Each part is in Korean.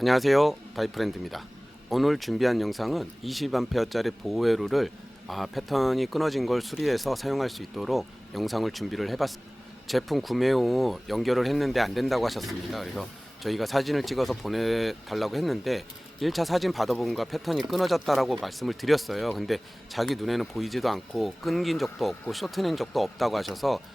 안녕하세요. 다이프렌드입니다. 오늘 준비한 영상은 20A짜리 보호회로를 아, 패턴이 끊어진 걸 수리해서 사용할 수 있도록 영상을 준비를 해봤습니다. 제품 구매 후 연결을 했는데 안 된다고 하셨습니다. 그래서 저희가 사진을 찍어서 보내달라고 했는데 1차 사진 받아본가 패턴이 끊어졌다라고 말씀을 드렸어요. 근데 자기 눈에는 보이지도 않고 끊긴 적도 없고 쇼트낸 적도 없다고 하셔서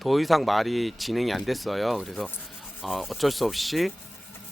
더 이상 말이 진행이 안 됐어요. 그래서 어, 어쩔 수 없이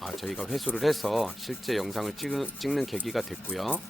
아, 저희가 회수를 해서 실제 영상을 찍은, 찍는 계기가 됐고요.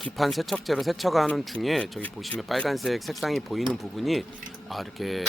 기판 세척제로 세척하는 중에 저기 보시면 빨간색 색상이 보이는 부분이 아, 이렇게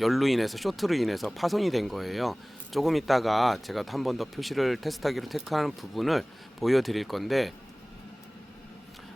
열로 인해서 쇼트로 인해서 파손이 된 거예요. 조금 있다가 제가 한 번 더 표시를 테스트하기로 테크하는 부분을 보여드릴 건데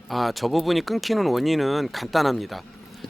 아, 저 부분이 끊기는 원인은 간단합니다.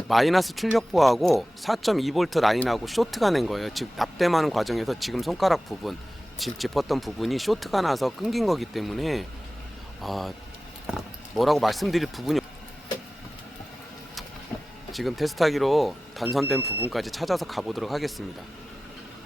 마이너스 출력부하고 4.2V 라인하고 쇼트가 낸 거예요. 즉 납땜하는 과정에서 지금 손가락 부분 짚 짚었던 부분이 쇼트가 나서 끊긴 거기 때문에 아 뭐라고 말씀드릴 부분이 없- 지금 테스트하기로 단선된 부분까지 찾아서 가보도록 하겠습니다.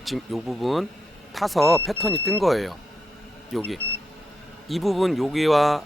지금 요 부분 타서 패턴이 뜬 거예요. 여기 이 부분 여기와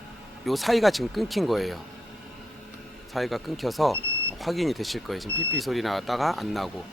요 사이가 지금 끊긴 거예요. 사이가 끊겨서 확인이 되실 거예요. 지금 삐삐 소리 나다가 안 나고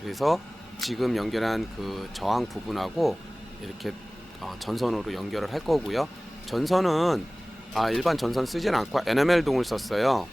그래서 지금 연결한 그 저항 부분하고 이렇게 어, 전선으로 연결을 할 거고요. 전선은 아, 일반 전선 쓰진 않고 에나멜 동을 썼어요.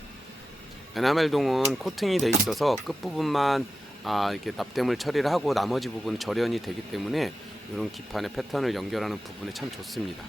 에나멜 동은 코팅이 돼 있어서 끝 부분만 아, 이렇게 납땜을 처리를 하고 나머지 부분은 절연이 되기 때문에 이런 기판의 패턴을 연결하는 부분에 참 좋습니다.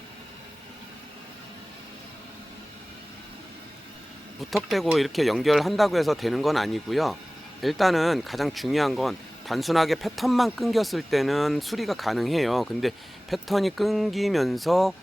무턱대고 이렇게 연결한다고 해서 되는 건 아니고요. 일단은 가장 중요한 건 단순하게 패턴만 끊겼을 때는 수리가 가능해요. 근데 패턴이 끊기면서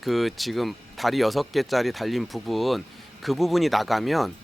그 지금 다리 여섯 개짜리 달린 부분 그 부분이 나가면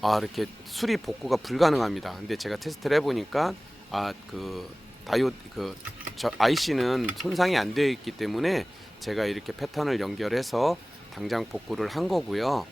아 이렇게 수리 복구가 불가능합니다. 근데 제가 테스트를 해보니까 아 그 다이오 그 저 IC는 손상이 안 되어 있기 때문에 제가 이렇게 패턴을 연결해서 당장 복구를 한 거고요.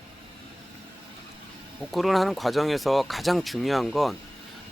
복구를 하는 과정에서 가장 중요한 건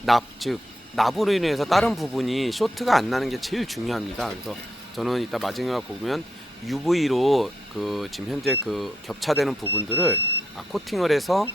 납, 즉 납으로 인해서 다른 부분이 쇼트가 안 나는 게 제일 중요합니다. 그래서 저는 이따 마지막에 보면 UV로 그 지금 현재 그 겹차되는 부분들을 아, 코팅을 해서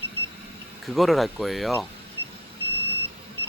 그거를 할 거예요.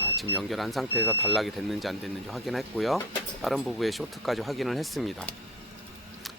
아, 지금 연결한 상태에서 단락이 됐는지 안 됐는지 확인했고요. 다른 부분의 쇼트까지 확인을 했습니다.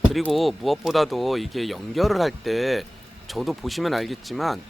그리고 무엇보다도 이게 연결을 할 때 저도 보시면 알겠지만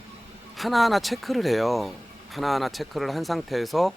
하나하나 체크를 해요. 하나하나 체크를 한 상태에서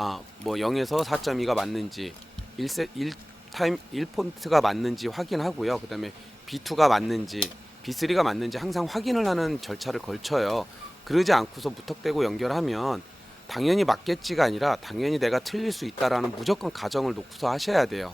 아, 뭐 0에서 4.2가 맞는지 1세 1 타임 1폰트가 맞는지 확인하고요. 그다음에 B2가 맞는지 B3가 맞는지 항상 확인을 하는 절차를 걸쳐요. 그러지 않고서 무턱대고 연결하면 당연히 맞겠지가 아니라 당연히 내가 틀릴 수 있다라는 무조건 가정을 놓고서 하셔야 돼요.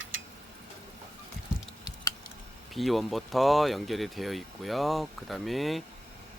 B1부터 연결이 되어 있고요. 그 다음에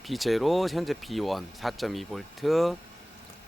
B0 현재 B1 4.2V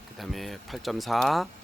그 다음에 8.4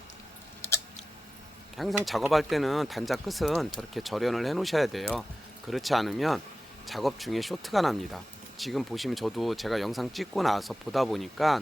항상 작업할 때는 단자 끝은 저렇게 절연을 해 놓으셔야 돼요. 그렇지 않으면 작업 중에 쇼트가 납니다. 지금 보시면 저도 제가 영상 찍고 나서 보다 보니까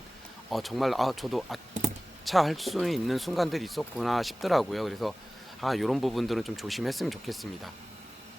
어 정말 아 저도 아차 할 수 있는 순간들이 있었구나 싶더라고요. 그래서 아 이런 부분들은 좀 조심했으면 좋겠습니다.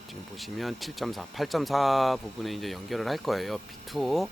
지금 보시면 7.4, 8.4 부분에 이제 연결을 할 거예요. B2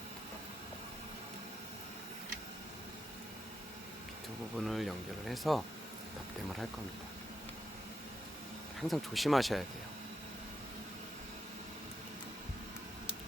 B2 부분을 연결을 해서 납땜을 할 겁니다. 항상 조심하셔야 돼요.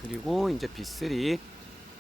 그리고 이제 B3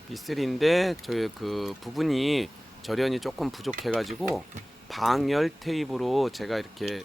B3인데 저희 그 부분이 절연이 조금 부족해 가지고 방열 테이프로 제가 이렇게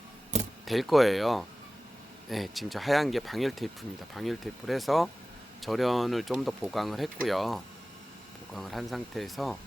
될 거예요. 네, 지금 저 하얀 게 방열 테이프입니다. 방열 테이프를 해서 절연을 좀 더 보강을 했고요. 보강을 한 상태에서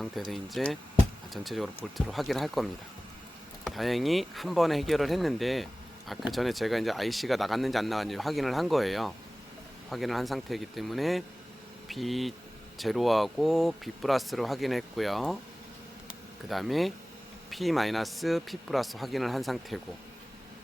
상태에서 이제 전체적으로 볼트를 확인할 겁니다. 다행히 한 번에 해결을 했는데 아, 그 전에 제가 이제 IC가 나갔는지 안 나갔는지 확인을 한 거예요. 확인을 한 상태이기 때문에 B 제로하고 B 플러스를 확인했고요. 그 다음에 P 마이너스 P 플러스 확인을 한 상태고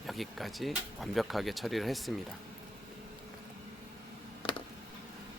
여기까지 완벽하게 처리를 했습니다.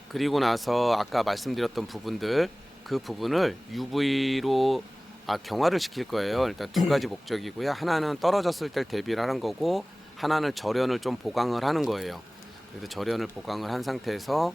그리고 나서 아까 말씀드렸던 부분들 그 부분을 UV로 아, 경화를 시킬 거예요. 일단 두 가지 목적이고요. 하나는 떨어졌을 때 대비를 하는 거고 하나는 절연을 좀 보강을 하는 거예요. 그래서 절연을 보강을 한 상태에서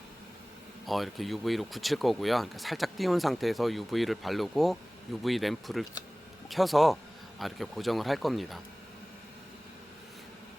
어, 이렇게 UV로 굳힐 거고요. 그러니까 살짝 띄운 상태에서 UV를 바르고 UV 램프를 켜서 아, 이렇게 고정을 할 겁니다.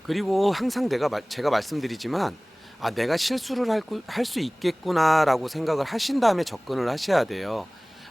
그리고 항상 내가 말- 제가 말씀드리지만 아 내가 실수를 할 수 있겠구나라고 생각을 하신 다음에 접근을 하셔야 돼요.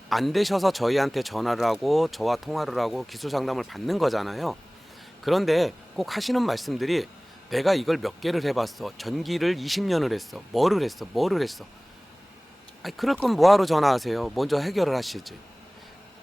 안 되셔서 저희한테 전화를 하고 저와 통화를 하고 기술 상담을 받는 거잖아요. 그런데 꼭 하시는 말씀들이 내가 이걸 몇 개를 해봤어. 전기를 20년을 했어. 뭐를 했어. 뭐를 했어. 아니 그럴 건 뭐하러 전화하세요. 먼저 해결을 하시지.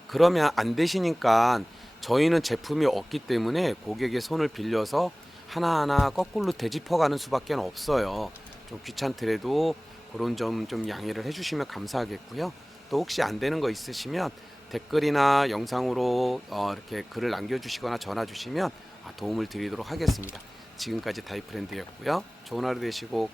그러면 안 되시니까 저희는 제품이 없기 때문에 고객의 손을 빌려서 하나하나 거꾸로 되짚어가는 수밖에 없어요. 좀 귀찮더라도 그런 점 좀 양해를 해주시면 감사하겠고요. 또 혹시 안 되는 거 있으시면 댓글이나 영상으로 어, 이렇게 글을 남겨주시거나 전화 주시면 아, 도움을 드리도록 하겠습니다. 지금까지 다이프렌드였고요. 좋은 하루 되시고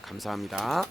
감사합니다.